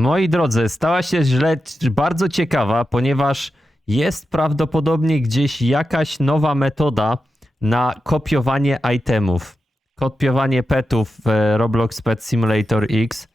Moi drodzy, stała się źle, bardzo ciekawa, ponieważ jest prawdopodobnie gdzieś jakaś nowa metoda na kopiowanie itemów. Kopiowanie petów w Roblox Pet Simulator X.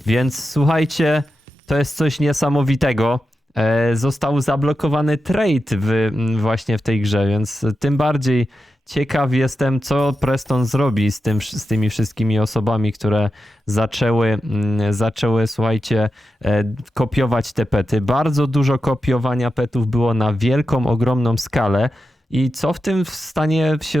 Więc słuchajcie, to jest coś niesamowitego. E, został zablokowany trade w, właśnie w tej grze, więc tym bardziej ciekaw jestem, co Preston zrobi z, tym, z tymi wszystkimi osobami, które zaczęły, mm, zaczęły słuchajcie, e, kopiować te pety. Bardzo dużo kopiowania petów było na wielką, ogromną skalę. I co w tym stanie się,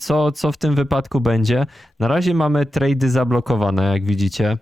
co, co w tym wypadku będzie? Na razie mamy trady zablokowane, jak widzicie.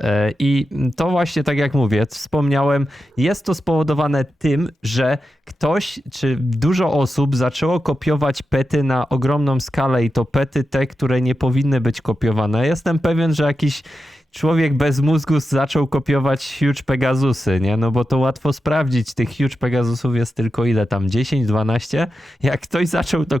E, I to właśnie, tak jak mówię, wspomniałem, jest to spowodowane tym, że ktoś czy dużo osób zaczęło kopiować pety na ogromną skalę i to pety te, które nie powinny być kopiowane. Jestem pewien, że jakiś człowiek bez mózgu zaczął kopiować huge Pegasusy, nie? No bo to łatwo sprawdzić. Tych huge Pegasusów jest tylko ile tam? 10, 12? Jak ktoś zaczął to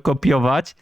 kopiować,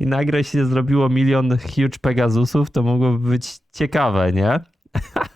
i nagle się zrobiło milion huge Pegasusów, to mogłoby być ciekawe, nie?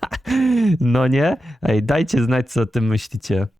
no nie? Ej, dajcie znać, co o tym myślicie.